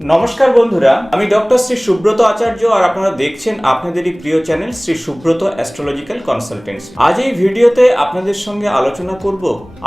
নমস্কার বন্ধুরা, আমি ডক্টর শ্রী সুব্রত আচার্য আর আপনারা দেখছেন আপনাদেরই প্রিয় channel Shri Subrata astrological consultants. আজ এই ভিডিওতে আপনাদের সঙ্গে আলোচনা করব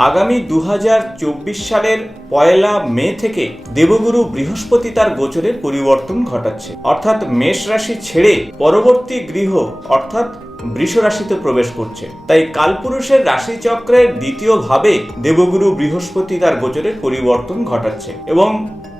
আগামী দু হাজার চব্বিশ সালের পয়লা মে থেকে দেবগুরু বৃহস্পতি তার গোচরের পরিবর্তন ঘটাচ্ছে। অর্থাৎ মেষ রাশি ছেড়ে পরবর্তী গৃহ, অর্থাৎ বৃষ রাশিতে প্রবেশ করছে। তাই কালপুরুষের রাশিচক্রের দ্বিতীয় ভাবে দেবগুরু বৃহস্পতি তার গোচরের পরিবর্তন ঘটাচ্ছে এবং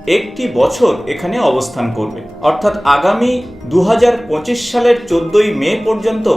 একটি বছর এখানে অবস্থান করবে। অর্থাৎ আগামী দু হাজার পঁচিশ সালের চোদ্দই মে পর্যন্ত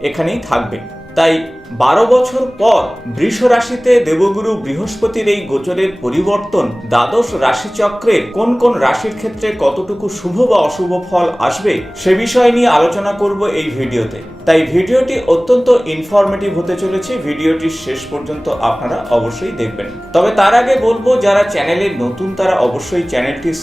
এখানেই থাকবে। তাই বারো বছর পর বৃষ রাশিতে দেবগুরু বৃহস্পতির এই গোচরের পরিবর্তন দ্বাদশ রাশিচক্রের কোন কোন রাশির ক্ষেত্রে কতটুকু শুভ বা অশুভ ফল আসবে সে বিষয় নিয়ে আলোচনা করব এই ভিডিওতে। তাই ভিডিওটি অত্যন্ত ইনফরমেটিভ হতে চলেছে। ভিডিওটি শেষ পর্যন্ত আপনারা অবশ্যই দেখবেন। তবে তার আগে বলব, যারা চ্যানেলে নতুন, তারা অবশ্যই চ্যানেলটি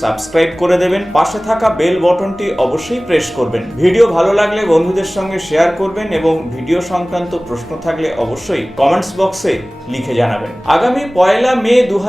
সাবস্ক্রাইব করে দেবেন। পাশে থাকা বেল বটনটি অবশ্যই প্রেস করবেন। ভিডিও ভালো লাগলে বন্ধুদের সঙ্গে শেয়ার করবেন এবং ভিডিও সংক্রান্ত প্রশ্ন থাকলে অবশ্যই কমেন্টস বক্সে লিখে জানাবেন। আগামী পয়লা মে দু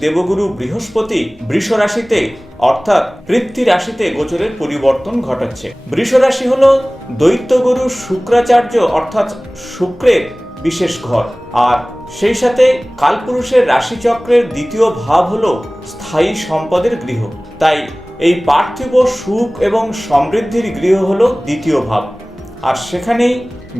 দেবগুরু বৃহস্পতি বৃষ রাশিতে, অর্থাৎ পৃথ্বী রাশিতে গোচরের পরিবর্তন ঘটাচ্ছে। বৃষ রাশি হল দৈত্যগুরু শুক্রাচার্য, অর্থাৎ শুক্রের বিশেষ ঘর। আর সেই সাথে কালপুরুষের রাশিচক্রের দ্বিতীয় ভাব হল স্থায়ী সম্পদের গৃহ। তাই এই পার্থিব সুখ এবং সমৃদ্ধির গৃহ হল দ্বিতীয় ভাব। আর সেখানেই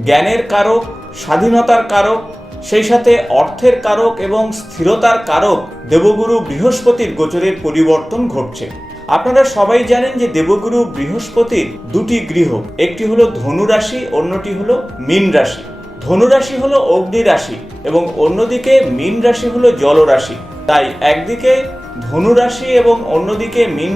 জ্ঞানের কারক স্বাধীনতার কারক, সেই সাথে অর্থের কারক এবং স্থিরতার কারক দেবগুরু বৃহস্পতির গোচরের পরিবর্তন ঘটছে। আপনারা সবাই জানেন যে দেবগুরু বৃহস্পতির দুটি গৃহ, একটি হলো ধনু রাশি, অন্যটি হলো মীন রাশি। ধনু রাশি হলো অগ্নি রাশি এবং অন্যদিকে মীন রাশি হলো জলরাশি তাই একদিকে ধনু রাশি এবং অন্যদিকে মীন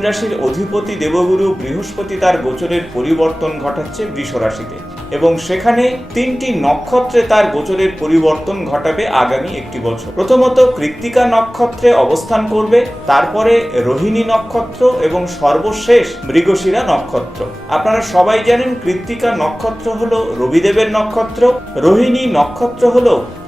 রাশির অধিপতি দেবগুরু বৃহস্পতি তার গোচরের পরিবর্তন ঘটাচ্ছে বৃষ রাশিতে এবং সেখানে তিনটি নক্ষত্রে তার গোচরের পরিবর্তন ঘটাবে আগামী একটি বছর। প্রথমত কৃত্তিকা নক্ষত্রে অবস্থান করবে, তারপরে রোহিণী নক্ষত্র এবং সর্বশেষ মৃগশিরা নক্ষত্র। আপনারা সবাই জানেন কৃত্তিকা নক্ষত্র হলো রবিদেবের নক্ষত্র, রোহিণী নক্ষত্র হলো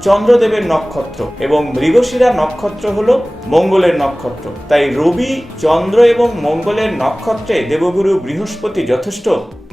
চন্দ্রদেবের নক্ষত্র এবং মৃগশিরা নক্ষত্র হল মঙ্গলের নক্ষত্র। তাই রবি, চন্দ্র এবং মঙ্গলের নক্ষত্রে দেবগুরু বৃহস্পতি যথেষ্ট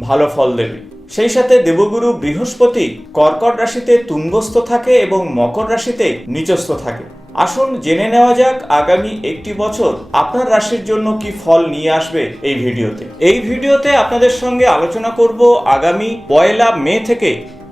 ভালো ফল দেবে। সেই সাথে দেবগুরু বৃহস্পতি কর্কট রাশিতে তুঙ্গস্থ থাকে এবং মকর রাশিতে নিচস্থ থাকে। আসুন জেনে নেওয়া যাক আগামী একটি বছর আপনার রাশির জন্য কি ফল নিয়ে আসবে এই ভিডিওতে। এই ভিডিওতে আপনাদের সঙ্গে আলোচনা করব আগামী পয়লা মে থেকে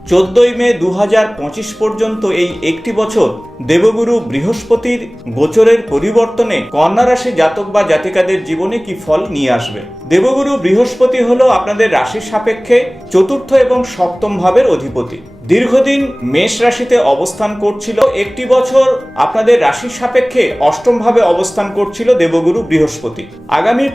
চোদ্দই মে দু হাজার পঁচিশ পর্যন্ত এই একটি বছর দেবগুরু বৃহস্পতির গোচরের পরিবর্তনে কন্যা রাশি জাতক বা জাতিকাদের জীবনে কি ফল নিয়ে আসবে? দেবগুরু বৃহস্পতি হলো আপনাদের রাশির সাপেক্ষে চতুর্থ এবং সপ্তম ভাবের অধিপতি। দীর্ঘদিন মেষ রাশিতে অবস্থান করছিল। একটি বছর আপনাদের রাশির সাপেক্ষে অষ্টম ভাবে অবস্থান করছিল দেবগুরু বৃহস্পতি। আগামী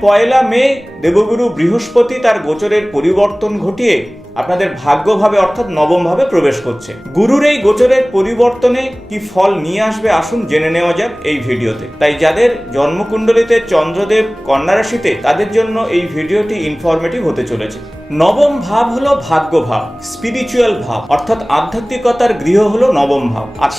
পয়লা মে দেবগুরু বৃহস্পতি তার গোচরের পরিবর্তন ঘটিয়ে আপনাদের ভাগ্যভাবে অর্থাৎ নবমভাবে প্রবেশ করছে। গুরুর এই গোচরের পরিবর্তনে কি ফল নিয়ে আসবে আসুন জেনে নেওয়া যাক এই ভিডিওতে। তাই যাদের জন্মকুণ্ডলিতে চন্দ্রদেব কন্যা রাশিতে, তাদের জন্য এই ভিডিওটি ইনফরমেটিভ হতে চলেছে। নবম ভাব হলো ভাগ্য ভাব স্পিরিচুয়াল ভাব, অর্থাৎ আধ্যাত্মিকতার গৃহ হলো নবম ভাব। আর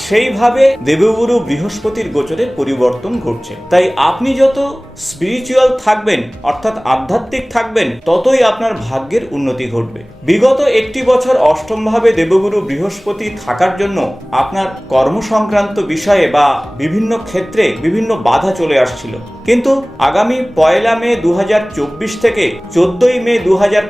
সেইভাবে দেবগুরু বৃহস্পতির গোচরের পরিবর্তন ঘটছে। তাই আপনি যত স্পিরিচুয়াল থাকবেন, অর্থাৎ আধ্যাত্মিক থাকবেন, ততই আপনার ভাগ্যের উন্নতি ঘটবে। বিগত একটি বছর অষ্টম ভাবে দেবগুরু বৃহস্পতি থাকার জন্য আপনার কর্ম সংক্রান্ত বিষয়ে বা বিভিন্ন ক্ষেত্রে বিভিন্ন বাধা চলে আসছিল। কিন্তু আগামী পয়লা মে দু হাজার চব্বিশ থেকে চোদ্দই মে দু হাজার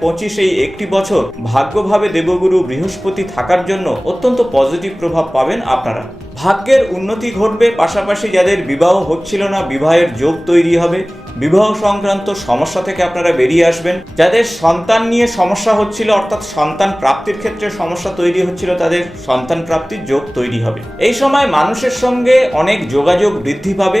পঁচিশ এই একটি বছর ভাগ্যভাবে দেবগুরু বৃহস্পতি থাকার জন্য অত্যন্ত পজিটিভ প্রভাব পাবেন আপনারা। ভাগ্যের উন্নতি ঘটবে, পাশাপাশি যাদের বিবাহ হচ্ছিল না, বিবাহের যোগ তৈরি হবে। বিবাহ সংক্রান্ত সমস্যা থেকে আপনারা বেরিয়ে আসবেন। যাদের সন্তান নিয়ে সমস্যা হচ্ছিল, অর্থাৎ সন্তান প্রাপ্তির ক্ষেত্রে সমস্যা তৈরি হচ্ছিল, তাদের সন্তান প্রাপ্তির যোগ তৈরি হবে। এই সময় মানুষের সঙ্গে অনেক যোগাযোগ বৃদ্ধি পাবে,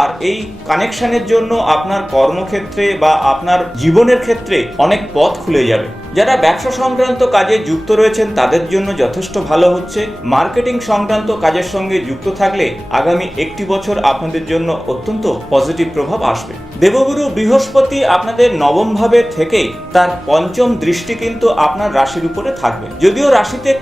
আর এই কানেকশনের জন্য আপনার কর্মক্ষেত্রে বা আপনার জীবনের ক্ষেত্রে অনেক পথ খুলে যাবে। যারা ব্যবসা সংক্রান্ত কাজে যুক্ত রয়েছেন, তাদের জন্য যথেষ্ট ভালো হচ্ছে। মার্কেটিং সংক্রান্ত কাজের সঙ্গে যুক্ত থাকলে আগামী একটি বছর আপনাদের জন্য অত্যন্ত পজিটিভ প্রভাব আসবে। দেবগুরু বৃহস্পতি আপনাদের নবম ভাবে থেকে তার পঞ্চম দৃষ্টি কিন্তু আপনার রাশির উপরে থাকবে। যদিও রাশিতে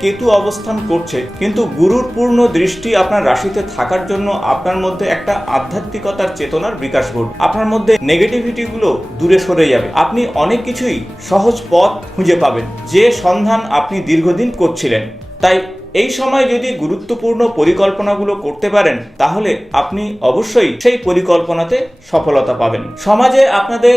কেতু অবস্থান করছে, কিন্তু গুরুর পূর্ণ দৃষ্টি আপনার রাশিতে থাকার জন্য আপনার মধ্যে একটা আধ্যাত্মিকতার চেতনার বিকাশ ঘটবে। আপনার মধ্যে নেগেটিভিটি গুলো দূরে সরে যাবে। আপনি অনেক কিছুই সহজ পথ খুঁজে পাবেন। যে সন্ধান আপনি দীর্ঘদিন করছিলেন তাই এই সময় যদি গুরুত্বপূর্ণ পরিকল্পনাগুলো করতে পারেন, তাহলে আপনি অবশ্যই সেই পরিকল্পনাতে সফলতা পাবেন। সমাজে আপনাদের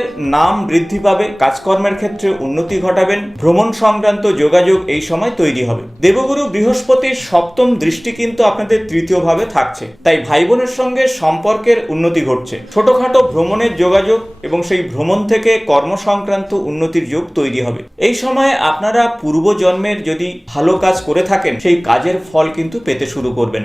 নাম বৃদ্ধি পাবে, কাজকর্মের ক্ষেত্রে উন্নতি ঘটাবেন, ভ্রমণ সংক্রান্ত যোগাযোগ এই সময় তৈরি হবে। দেবগুরু বৃহস্পতির সপ্তম দৃষ্টি কিন্তু আপনাদের তৃতীয় ভাবে থাকছে। তাই ভাই বোনের সঙ্গে সম্পর্কের উন্নতি ঘটছে। ছোটখাটো ভ্রমণের যোগাযোগ এবং সেই ভ্রমণ থেকে কর্ম সংক্রান্ত উন্নতির যোগ তৈরি হবে। এই সময়ে আপনারা পূর্বজন্মের যদি ভালো কাজ করে থাকেন, সেই কাজের ফল কিন্তু পেতে শুরু করবেন।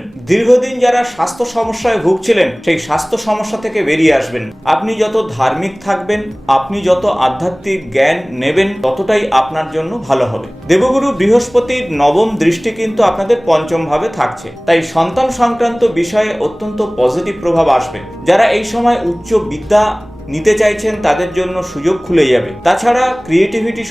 দীর্ঘদিন যারা স্বাস্থ্য সমস্যায় ভুগছিলেন, সেই স্বাস্থ্য সমস্যা থেকে বেরিয়ে আসবেন। আপনি যত ধার্মিক থাকবেন, আপনি যত আধ্যাত্মিক জ্ঞান নেবেন, ততটাই আপনার জন্য ভালো হবে। দেবগুরু বৃহস্পতির নবম দৃষ্টি কিন্তু আপনাদের পঞ্চম ভাবে থাকছে। তাই সন্তান সংক্রান্ত বিষয়ে অত্যন্ত পজিটিভ প্রভাব আসবে। যারা এই সময় উচ্চ বিদ্যা নিতে চাইছেন, তাদের জন্য সুযোগ খুলে যাবে। তাছাড়া ক্রিয়েটিভিটি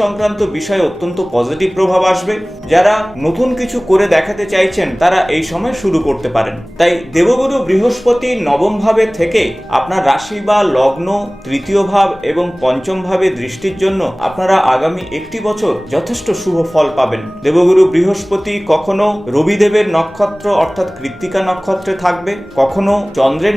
সংক্রান্ত বিষয়ে অত্যন্ত পজিটিভ প্রভাব আসবে। যারা নতুন কিছু করে দেখাতে চাইছেন, তারা এই সময় শুরু করতে পারেন। তাই দেবগুরু বৃহস্পতি নবম ভাবে থেকে আপনার রাশি বা লগ্ন, তৃতীয় ভাব এবং পঞ্চম ভাবে দৃষ্টির জন্য আপনারা আগামী একটি বছর যথেষ্ট শুভ ফল পাবেন। দেবগুরু বৃহস্পতি কখনো রবিদেবের নক্ষত্র অর্থাৎ কৃত্তিকা নক্ষত্রে থাকবে, কখনো চন্দ্রের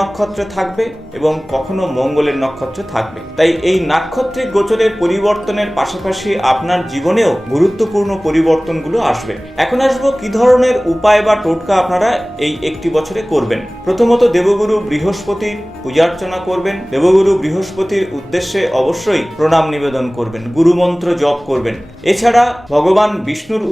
নক্ষত্রে থাকবে এবং কখনো মঙ্গলের নক্ষত্রে থাকবে। তাই এই নাক্ষত্রিক গোচরের পরিবর্তনের পাশাপাশি আপনার জীবনেও গুরুত্বপূর্ণ পরিবর্তনগুলো আসবে। এখন আসব কি ধরনের উপায় বা টোটকা আপনারা এই একটি বছরে করবেন। প্রথমত দেবগুরু বৃহস্পতির পূজার্চনা করবেন। দেবগুরু বৃহস্পতির উদ্দেশ্যে অবশ্যই প্রণাম নিবেদন করবেন, গুরুমন্ত্র জপ করবেন। এছাড়া ভগবান বিষ্ণুর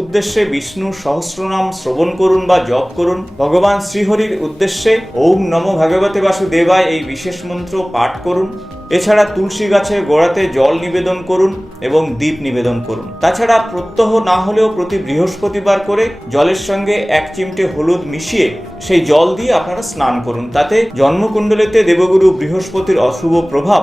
উদ্দেশ্যে বিষ্ণু সহস্রনাম শ্রবণ করুন বা জপ করুন। ভগবান শ্রীহরির উদ্দেশ্যে ওম নম ভগবতে বাসুদেবায় এই বিশেষ মন্ত্র পাঠ করুন। এছাড়া তুলসী গাছের গোড়াতে জল নিবেদন করুন এবং দীপ নিবেদন করুন। তাছাড়া প্রত্যহ না হলেও প্রতি বৃহস্পতিবার করে জলের সঙ্গে এক চিমটে হলুদ মিশিয়ে সেই জল দিয়ে আপনারা স্নান করুন। তাতে জন্মকুণ্ডলিতে দেবগুরু বৃহস্পতির অশুভ প্রভাব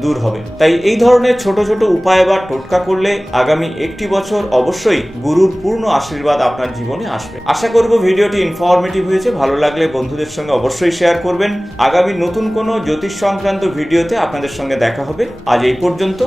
দূর হবে। তাই এই ধরনের ছোট ছোট উপায় বা টোটকা করলে আগামী একটি বছর অবশ্যই গুরুর পূর্ণ আশীর্বাদ আপনার জীবনে আসবে। আশা করব ভিডিওটি ইনফরমেটিভ হয়েছে। ভালো লাগলে বন্ধুদের সঙ্গে অবশ্যই শেয়ার করবেন। আগামী নতুন কোনো জ্যোতিষ সংক্রান্ত ভিডিওতে আপনাদের সঙ্গে দেখা হবে। আজ এই পর্যন্ত।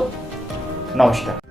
নমস্কার।